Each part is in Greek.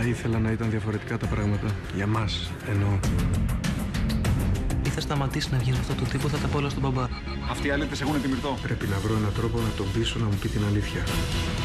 Θα ήθελα να ήταν διαφορετικά τα πράγματα. Για μας εννοώ. Ή θα σταματήσει να βγει αυτό το τύπο, θα τα πω όλα στον μπαμπά. Αυτοί οι άλλοι έχουν τη. Πρέπει να βρω έναν τρόπο να τον πείσω να μου πει την αλήθεια.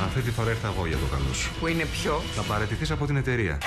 Αυτή τη φορά ήρθα εγώ για το καλό σου. Που είναι πιο. Θα παραιτηθεί από την εταιρεία.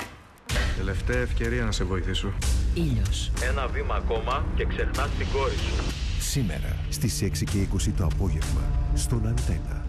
Τελευταία ευκαιρία να σε βοηθήσω. Ήλιος. Ένα βήμα ακόμα και ξεχνάς την κόρη σου. Σήμερα στις 6 και 20 το απόγευμα στον Αντένα.